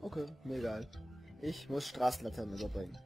Okay, mir egal. Ich muss Straßenlaternen überbringen.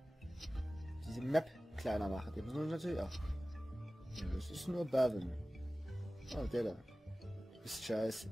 Diese Map kleiner machen. Die müssen wir natürlich auch. Das ist nur Bavin. Oh, der da. Ist scheiße.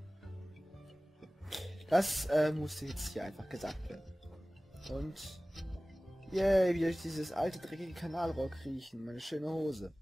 Das äh, musste jetzt hier einfach gesagt werden. Und yay, wieder durch dieses alte dreckige Kanalrohr kriechen. Meine schöne Hose.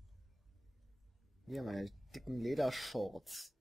Hier meine dicken Ledershorts.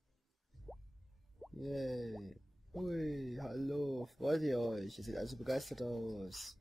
Yay. Ui, hallo, freut ihr euch? Ihr seht also begeistert aus.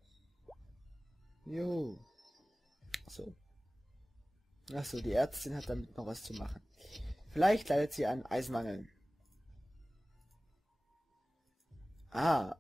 Juhu. So. Achso, die Ärztin hat damit noch was zu machen. Vielleicht leidet sie an Eismangel. Ah.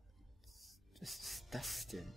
Was ist das denn?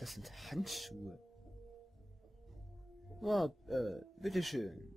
Das sind Handschuhe. Oh, äh, bitteschön.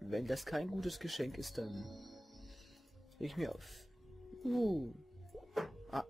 Wenn das kein gutes Geschenk ist, dann leg ich mir auf. Uh. Ah.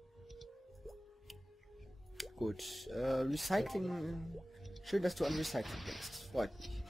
Gut. Äh, Recycling. Schön, dass du an Recycling denkst. Freut mich.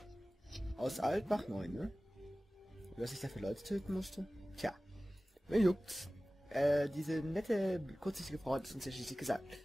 Aus alt mach neu, ne? Dass ich dafür Leute töten musste? Tja. Wer juckt's? Äh, diese nette, kurzsichtige Frau hat es uns ja schließlich gesagt.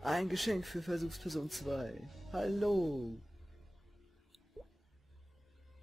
Ein Geschenk für Versuchsperson 2. Hallo.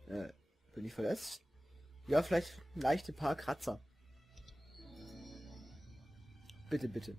Äh, bin ich verletzt? Ja, vielleicht leichte paar Kratzer. Bitte, bitte.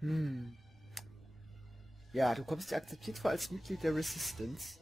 Hm. Ja, du kommst dir akzeptiert vor als Mitglied der Resistance.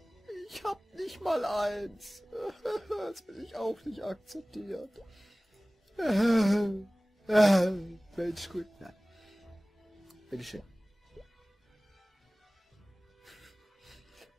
Ich hab nicht mal eins. Jetzt bin ich auch nicht akzeptiert. Mensch, gut. Nein. Bitteschön.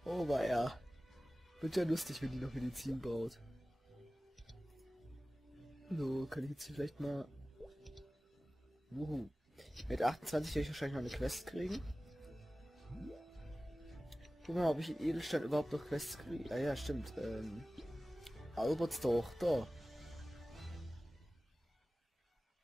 Oh, war er. Wird ja lustig, wenn die noch Medizin baut. So, kann ich jetzt hier vielleicht mal... Wuhu. Mit 28 werde ich wahrscheinlich noch eine Quest kriegen. Guck mal, ob ich in Edelstein überhaupt noch Quests kriege. Ah ja, stimmt. Ähm, Alberts Tochter.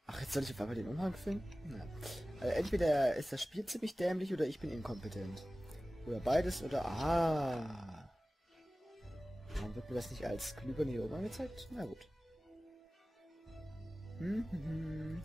Ach, jetzt soll ich auf einmal den Umhang finden? Ja. Also entweder ist das Spiel ziemlich dämlich oder ich bin inkompetent. Oder beides oder... Ah. Wird mir das nicht als Glühbirne hier oben angezeigt? Na gut. Hm, hm, hm.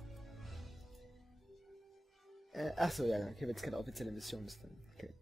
Äh, ach so, ja, okay, wenn es keine offizielle Mission ist, dann okay.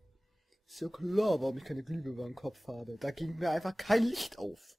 Ist ja klar, warum ich keine Glühbirne über dem Kopf habe. Da ging mir einfach kein Licht auf.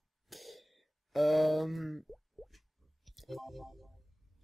Ähm...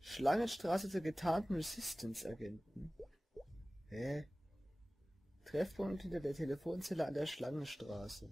Schlangenstraße zur getarnten Resistance-Agenten. Hä? Treffpunkt hinter der Telefonzelle an der Schlangenstraße.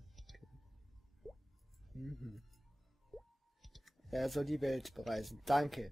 Mhm. Er soll die Welt bereisen. Danke.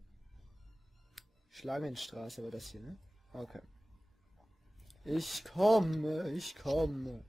Schlangenstraße war das hier, ne? Okay. Ich komme, ich komme.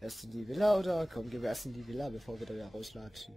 Erst in die Villa oder komm, gehen wir erst in die Villa, bevor wir da wieder rauslatschen.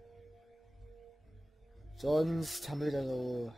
Sonst haben wir wieder so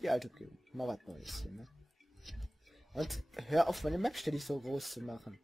die alte Umgebung. Mal was Neues hier, ne? Und hör auf, meine Map ständig so groß zu machen.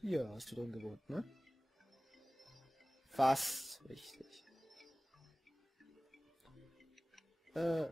Hier hast du drin gewohnt, ne? Fast richtig. Äh,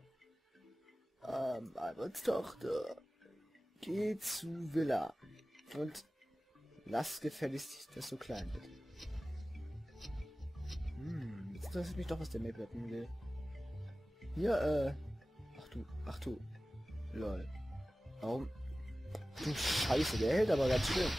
ähm, Alberts Tochter. Geh zu Villa. Und lass gefälligst, dass so klein wird. Hm, jetzt interessiert mich doch, was der Map retten will. Hier, äh... Ach du, ach du. Lol. Warum? Du Scheiße, der hält aber ganz schön.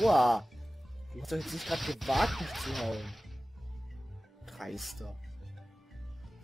Aua! Du hast doch jetzt nicht gerade gewagt, mich zu hauen. Dreister.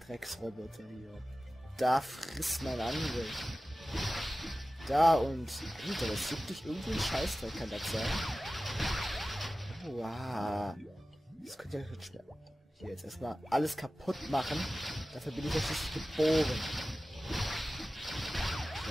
Drecksroboter hier. Da frisst mein Angriff. Da und... Alter, das juckt dich irgendwie ein Scheißdreck, kann das sein? Wow. Das könnte ja schwer. Hier jetzt erstmal alles kaputt machen. Dafür bin ich ja schließlich geboren.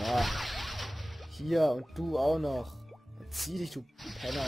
Ja. Hier und du auch noch. Zieh dich, du Penner.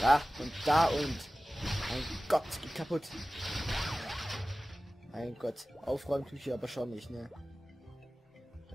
Ja, und da und... Mein Gott, geht kaputt. Mein Gott, hier aber schon nicht, ne?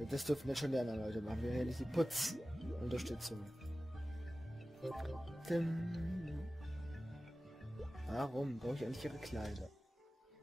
Das dürfen wir schon lernen, Leute. Machen wir hier nicht die Putzunterstützung. Warum brauche ich eigentlich ihre Kleider?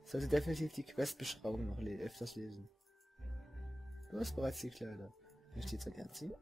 Sollte definitiv die Questbeschreibung noch le öfters lesen. Du hast bereits die Kleider. Hier steht ein Anziehen.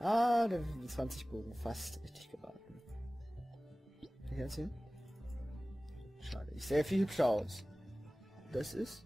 Ah, der 20 Bogen. Fast richtig geraten. Anziehen? schade. Ich sehe viel hübscher aus. Das ist...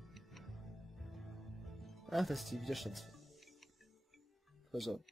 Ach, das ist die Widerstandsversorgung.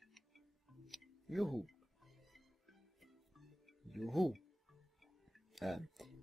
Juhu. Juhu. Äh,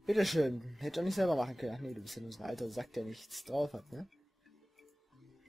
bitteschön. Hätte auch nicht selber machen können. Ach nee, du bist ja nur so ein alter Sack, der nichts drauf hat, ne?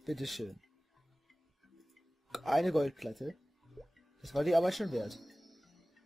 Bitteschön. Eine Goldplatte. Das war die Arbeit schon wert.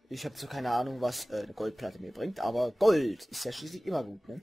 Ich habe so keine Ahnung, was äh, eine Goldplatte mir bringt, aber Gold ist ja schließlich immer gut, ne?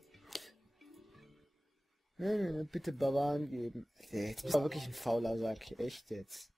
Bitte Barbaren geben. Jetzt bist du wirklich ein fauler Sack. Echt jetzt.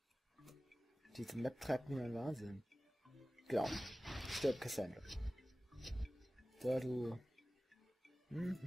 Diese Map treibt mir einen Wahnsinn. Genau. Stirb Cassandra. Da du. Hm,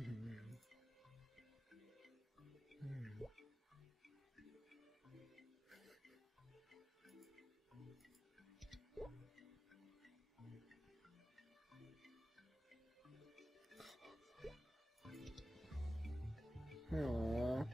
Ja.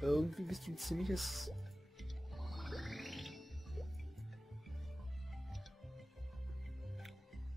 Irgendwie bist du ein ziemliches...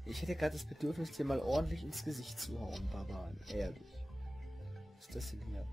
Ich hätte gerade das Bedürfnis, dir mal ordentlich ins Gesicht zu hauen, Barbaran. Ehrlich. Was ist das denn hier?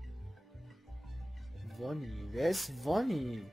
Wonny. Wer ist? Wonny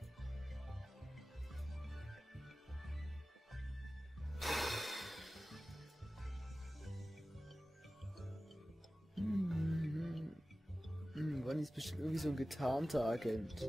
so ein getarnter Agent.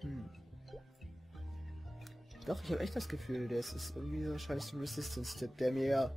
Hm. Doch, ich habe echt das Gefühl, der ist, irgendwie so ein Resistance-Tipp, der mir ja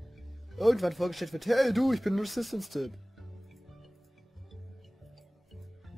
irgendwann vorgestellt wird, hey du, ich bin Resistance-Tipp.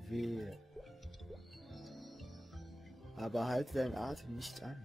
Wehe. Aber halte deinen Atem nicht an.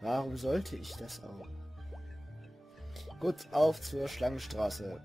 Warum sollte ich das auch? Gut, auf zur Schlangenstraße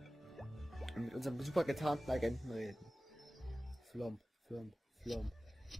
und mit unserem super getarnten Agenten reden. Flomp, Flomp, Flomp.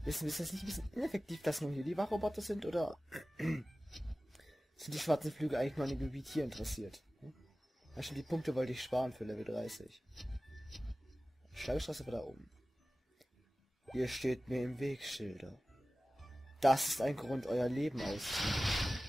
Wissen wir, ist das nicht ein bisschen ineffektiv, dass nur hier die Wachroboter sind, oder sind die schwarzen Flüge eigentlich nur an dem Gebiet hier interessiert? Hm? Schon die Punkte wollte ich sparen für Level 30. Schlagstraße war da oben. Ihr steht mir im Weg, Schilder. Das ist ein Grund, euer Leben auszunehmen.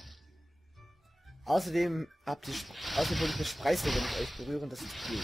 Außerdem habt ihr, außerdem wollte ich eine Spreisdecke mit euch berühren, das ist viel.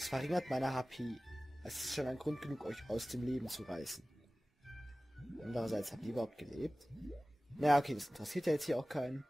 Es verringert meine HP. Es ist schon ein Grund genug, euch aus dem Leben zu reißen. Andererseits, habt ihr überhaupt gelebt? Na okay, das interessiert ja jetzt hier auch keinen.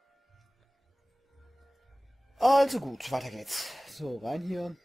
Also gut, weiter geht's. So, rein hier.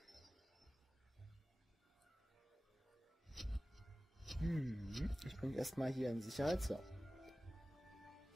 Hm, ich bringe erstmal hier in Sicherheit. So.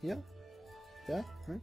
Hier? Ja? Hm?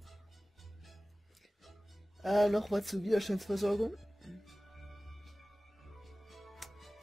Äh, noch was zur Widerstandsversorgung.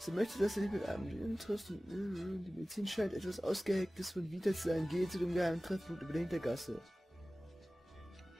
Sie möchte, dass er mit einem Interest und die Medizin scheint etwas ausgehecktes von Vita zu sein. Gehe zu dem geheimen Treffpunkt über der Hintergasse.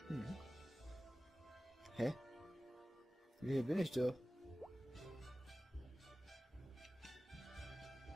Hm. Hä? Hier bin ich doch.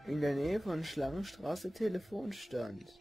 In der Nähe von Schlangenstraße Telefonstand.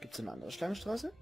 Gibt es eine andere Schlangenstraße?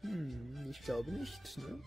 Hm, ich glaube nicht, ne?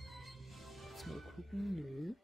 Jetzt mal gucken, nee.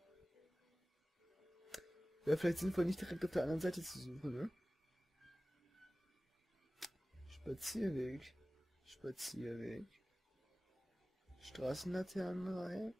Wäre vielleicht sinnvoll, nicht direkt auf der anderen Seite zu suchen, ne? Spazierweg. Spazierweg. Straßenlaternenreihe.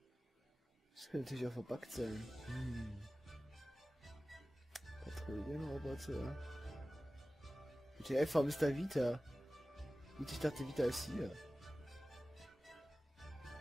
Das könnte natürlich auch verbuggt sein. Hm. Patrouillenroboter. WTF, warum ist da Vita? Ich dachte, Vita ist hier.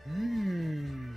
Hm.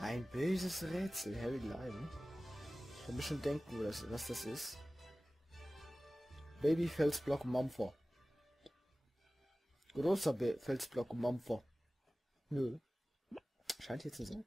Ein böses Rätsel, Harry Lime. Ich kann mir schon denken, wo das, was das ist. Baby Felsblock Mampfer. Großer Be Felsblock Mampfer. Nö. Scheint hier zu sein.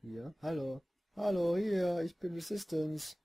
Hier. Hallo. Hallo, hier. Ich bin Resistance.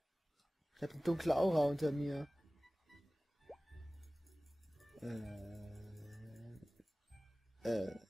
Ich habe eine dunkle Aura unter mir. Äh. Äh.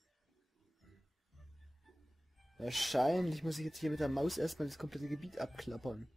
Wahrscheinlich muss ich jetzt hier mit der Maus erstmal das komplette Gebiet abklappern.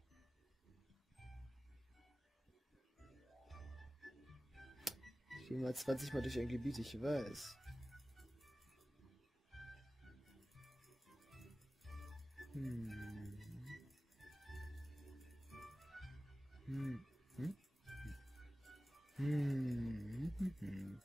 Ich gehe mal 20 Mal durch ein Gebiet, ich weiß. Hm. Hm. Hm. Hm.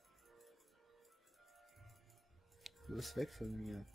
Los weg von mir.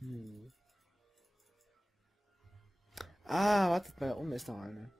Hm. Ah, wartet mal, oben ist noch eine.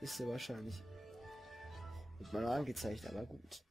Das ist ja wahrscheinlich. Wird mal angezeigt, aber gut.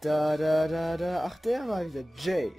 Da, da, da, da. Ach, der war wieder. Jay.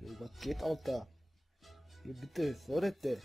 Jo, was geht, Alter? Hier, bitte, Vorräte.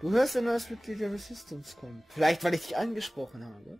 Du hörst ein neues Mitglied der Resistance kommt. Vielleicht, weil ich dich angesprochen habe.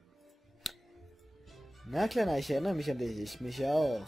Na, Kleiner, ich erinnere mich an dich. Ich mich auch.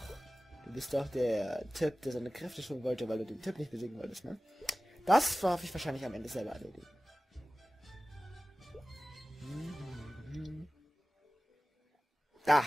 Du bist doch der Typ, der seine Kräfte schon wollte, weil du den Typ nicht besiegen wolltest, ne? Das darf ich wahrscheinlich am Ende selber erledigen. Da!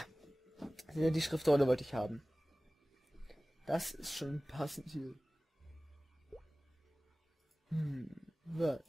Die Schriftrolle wollte ich haben. Das ist schon passend hier. Hm, was?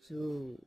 So.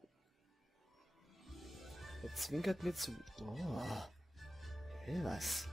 Er zwinkert mir zu. Oh. Hey, was?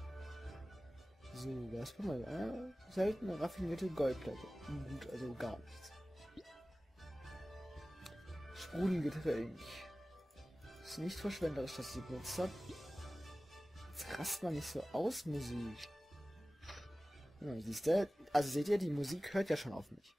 So, was war mal? Äh, seltene raffinierte Goldplatte. Gut, also gar nichts. Sprudelgetränk. Ist nicht verschwenderisch, dass sie benutzt hat. Jetzt rast man nicht so aus, Musik. Ja, siehst du? Also seht ihr, die Musik hört ja schon auf mich.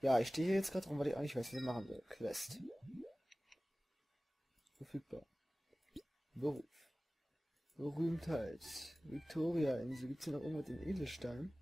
Ja, ich stehe hier jetzt gerade rum, weil ich auch nicht weiß, was ich machen will. Quest. Verfügbar. Beruf. Berühmtheit. Victoria-Insel. Gibt's hier noch irgendwas in Edelstein?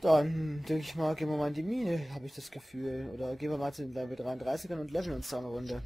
Dann denke ich mal, gehen wir mal in die Mine, habe ich das Gefühl. Oder gehen wir mal zu den Level 33ern und leveln uns da eine Runde.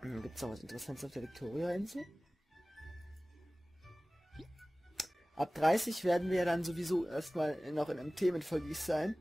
Hm, Gibt es noch was Interessantes auf der Victoria-Insel? Ab 30 werden wir ja dann sowieso erstmal noch in einem Themenverlies sein.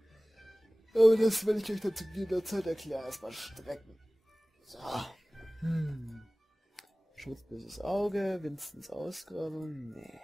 Aber das werde ich euch dazu in der Zeit erklären. Erstmal strecken. So. Hm. Schutzböses Auge, Winstons Ausgrabung. Nee.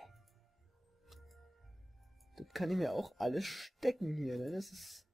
Das kann ich mir auch alles stecken hier, ne? Das ist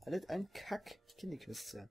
alles ein Kack. Ich kenne die Quests ja.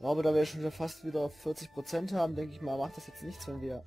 Aber da wir schon fast wieder 40% haben, denke ich mal, macht das jetzt nichts, wenn wir...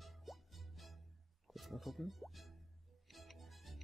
Kurz mal gucken.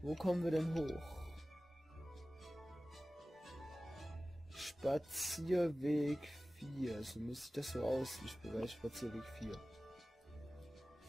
Wo kommen wir denn hoch? Spazierweg 4. So müsste das so aus. Ich Spazierweg 4.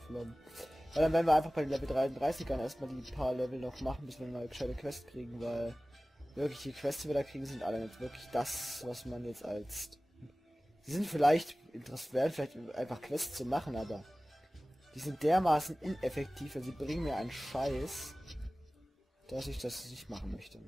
Flom. Weil dann werden wir einfach bei Level 33ern erstmal die paar Level noch machen, bis wir mal gescheite Quest kriegen, weil wirklich die Quests, die wir da kriegen, sind alle nicht wirklich das, was man jetzt als... Sie sind vielleicht interessant, werden vielleicht einfach Quests zu machen, aber die sind dermaßen ineffektiv, weil sie bringen mir einen Scheiß, dass ich das nicht machen möchte.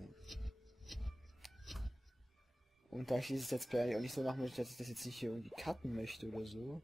Und da ich dieses Let's Play auch nicht so machen möchte, dass ich das jetzt nicht hier irgendwie cutten möchte oder so.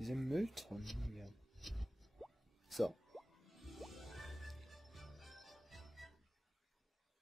Diese Mülltonnen hier. So.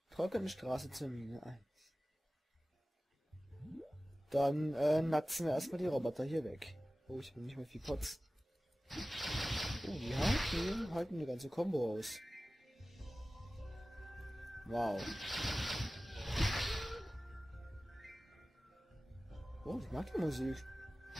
Trockene Straße zur Mine 1. Dann äh, natzen wir erstmal die Roboter hier weg. Oh, ich habe nicht mehr viel Potz. Oh, die halten, halten eine ganze Combo aus. Wow. Oh, ich mag die Musik.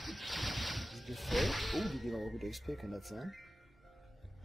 Die gefällt. Oh, die geben aber gut XP, kann das sein?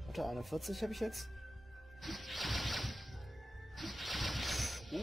Warte, 41 habe ich jetzt. Oh,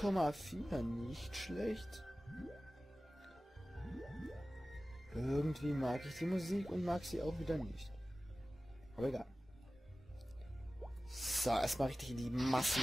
0,4, nicht schlecht. Irgendwie mag ich die Musik und mag sie auch wieder nicht. Aber egal. So, erstmal richtig in die Masse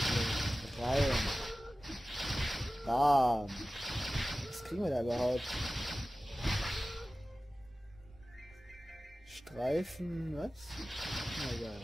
rein. Bam. Was kriegen wir da überhaupt? Streifen, was? Na egal.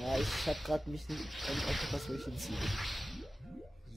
Ja, ich habe gerade mich nicht etwas, wo ich hinziehe.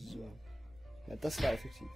So. Ja, das war effektiv.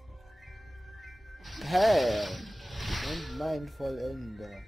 Pam! Und mein Vollender.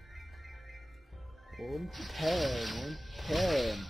Und Pam und Pam.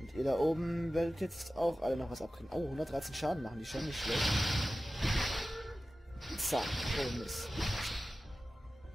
Und ihr da oben werdet jetzt auch alle noch was abkriegen. Oh, 113 Schaden machen die schon nicht schlecht. Zack. Oh Mist.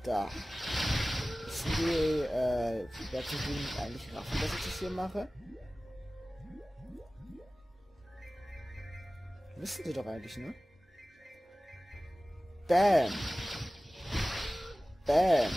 Da. Müssen die, äh, die eigentlich raffen, dass ich das hier mache? Wissen sie doch eigentlich, ne? Bam. Bam.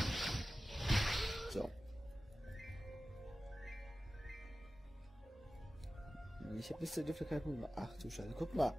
Ich habe Liste dürfte kein Problem. Ach du Scheiße, guck mal.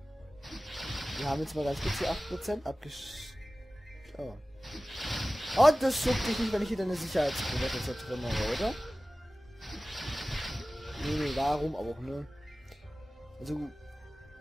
Wir haben jetzt mal ganz kurz die 8% abgesch... Oh. Oh, das schuckt dich nicht, wenn ich hier deine Sicherheitsprobleme zertrümmere, oder? Nee, nee, warum auch, ne? Also,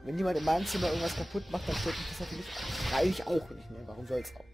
wenn jemand in meinem Zimmer irgendwas kaputt macht, dann stört mich das natürlich freilich auch nicht mehr. Warum soll es auch?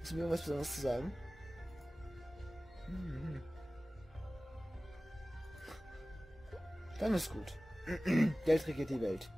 Hast du mir irgendwas Besonderes zu sagen? Hm. Dann ist gut. Geld regiert die Welt.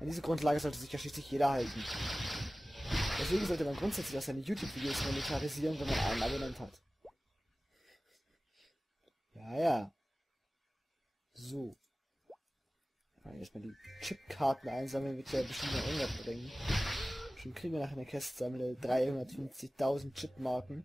An diese Grundlage sollte sich ja schließlich jeder halten. Deswegen sollte man grundsätzlich auch seine YouTube-Videos monetarisieren, wenn man einen Abonnent hat. Ja, ja. So. Erstmal die Chipkarten einsammeln, wird ja bestimmt noch irgendwas bringen. Schon kriegen wir nachher eine Kiste, sammle 350.000 Chipmarken.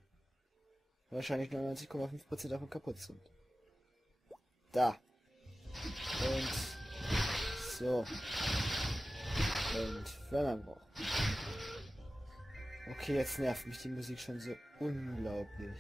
Wahrscheinlich 99,5% davon kaputt sind. Da. Und so. Und wenn man braucht. Okay, jetzt nervt mich die Musik schon so unglaublich.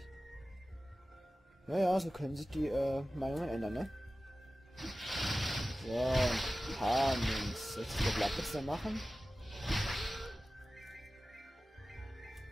Naja, so können sich die äh, Meinungen ändern, ne? So, Mins. Soll ich das Blatt jetzt da machen?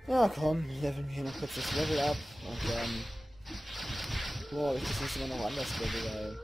Ja, komm, leveln wir hier noch kurz das Level ab und dann... Boah, ich das nächste Mal noch anders level, weil...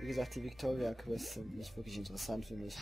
Wie gesagt, die Victoria Quests sind nicht wirklich interessant für mich.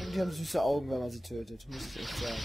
Und die haben süße Augen, wenn man sie tötet, muss ich echt sagen.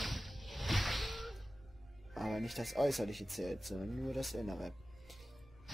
Aber nicht das Äußerliche zählt, sondern nur das Innere.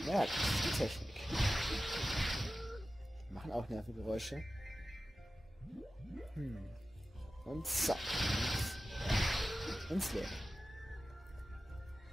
Ja, das ist die Technik. Die machen auch Nervengeräusche. Hm. Und zack. Ins Leere.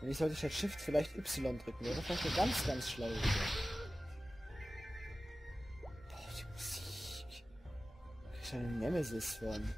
Und ich sollte statt Shift vielleicht Y drücken, oder? Vielleicht eine ganz, ganz schlaue Idee. Eine Nemesis von.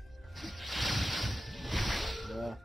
Ja.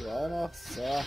Du auch noch? So.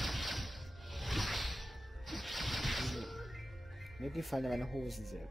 Mir gefallen meine Hosen sehr gut.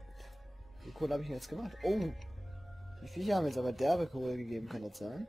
Wie cool habe ich jetzt gemacht? Oh! Die Viecher haben jetzt aber derbe Kohle gegeben, kann das sein?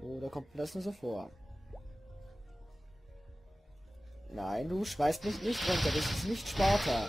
Oder kommt mir das nur so vor? Nein, du schmeißt mich nicht runter. Das ist nicht Sparta.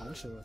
Handschuhe.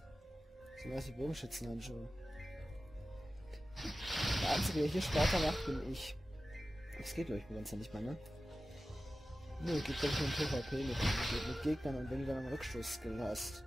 So was die Bogenschützenhandschuhe. Der Einzige, der hier Sparta macht, bin ich. Das geht durch, ganz ja nicht mal, ne? Nö, nee, gibt doch nur PvP mit, mit, mit Gegnern und wenn du dann einen Rückstoß-Skill hast.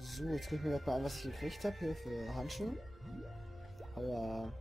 So, jetzt gucken wir mal an, was ich gekriegt habe hier für Handschuhe. Aber...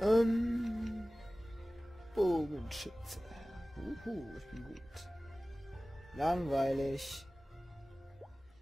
Ähm... Bogenschütze. Uhu, ich bin gut. Langweilig.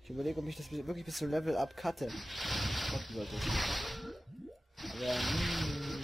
Ich überlege, ob ich das wirklich bis zum Level up cutte. sollte ich. Aber, hm,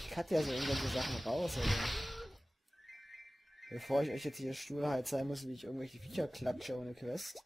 ich cutte ja so irgendwelche Sachen raus, aber... Bevor ich euch jetzt hier Sturheit sein muss, wie ich irgendwelche Viecher klatsche ohne Quest.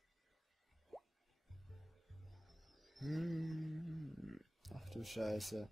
Hm. Ach du Scheiße.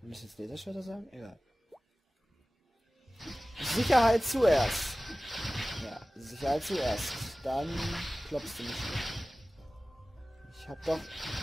Soll ich jetzt Laserschwerter sagen? Egal. Sicherheit zuerst. Ja, Sicherheit zuerst. Dann klopfst du mich. Ich hab doch...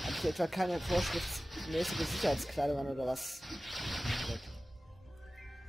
Hab ich etwa keine vorschriftsmäßige Sicherheitskleidung an oder was?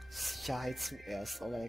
Sicherheit zuerst. Oh, eine,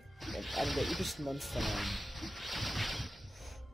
eine der übelsten Monster.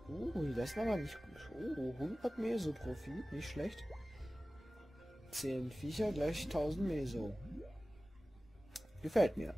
Uh, das war aber nicht gut. Oh, 100 Meso Profit, nicht schlecht. 10 Viecher gleich 1000 Meso. Gefällt mir.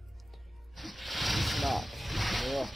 Ich mag. So.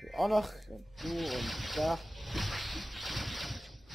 Du auch noch. Und du und da.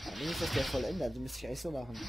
Eigentlich ist das der vollendet. Du müsste ich eigentlich so machen.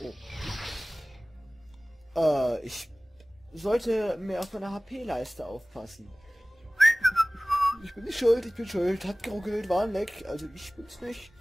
Oh. Äh, ich sollte mehr auf meine HP-Leiste aufpassen. Ich bin nicht schuld, ich bin schuld. Hat geruckelt, war ein Leck. Also ich bin's nicht.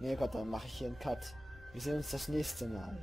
Nee Gott, dann mache ich hier einen Cut. Wir sehen uns das nächste Mal.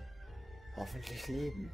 Hoffentlich lebend.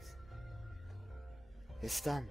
Bis dann.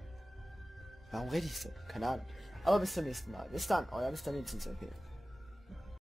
Warum rede ich so? Keine Ahnung. Aber bis zum nächsten Mal. Bis dann. Euer Mr. Vincent. Okay.